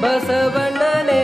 ಬಸವಣ್ಣನೇ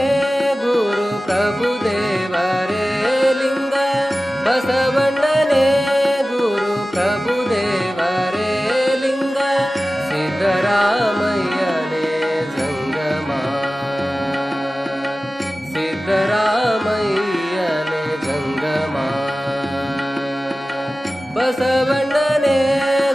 ಗುರು ಪ್ರಭು ದೇವರೇ ಲಿಂಗ. ಬಸವಣ್ಣನೇ ಗುರು ಪ್ರಭು ದೇವರೇ ಲಿಂಗ. ಸಿದ್ದರಾಮಯ್ಯನೇ ಜಂಗಮ. ಸಿದ್ದರಾಮಯ್ಯನೇ ಜಂಗಮ. ಬಸವಣ್ಣನೇ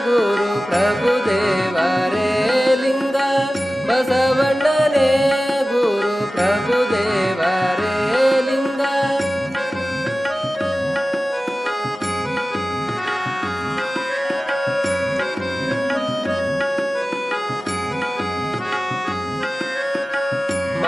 ಗುರು ಪ್ರಭು ದೇವರೇ ಲಿಂಗ. ಬಸವಣ್ಣನೇ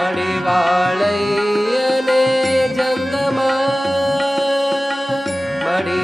मणि वाने जङ्गमा मणि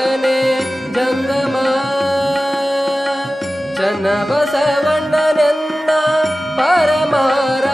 अने जङ्गमा च बसवण्णन परमाराधरो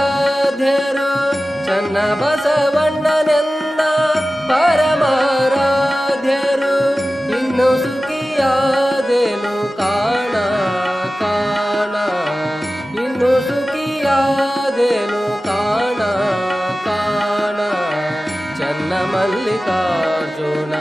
మల్లికార్జున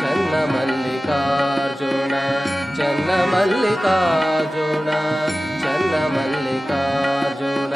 చన్న మల్లికార్జున చన్న మల్లికార్జున చన్న మల్లికార్జున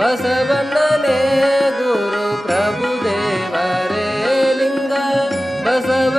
బసవన్ననే గురు ప్రభుదేవరే లింగ బసవ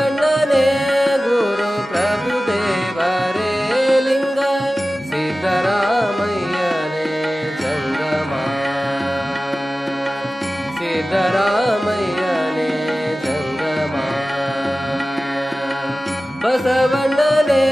ಶರಣನೆ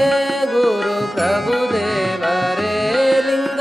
ಗುರು ಪ್ರಭು ಪ್ರಭುದೇವರೇ ಲಿಂಗ.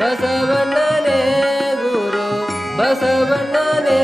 ಬಸವಣ್ಣನೇ ಗುರು ಬಸವಣ್ಣನೇ